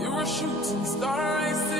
You're a shooting star, I see,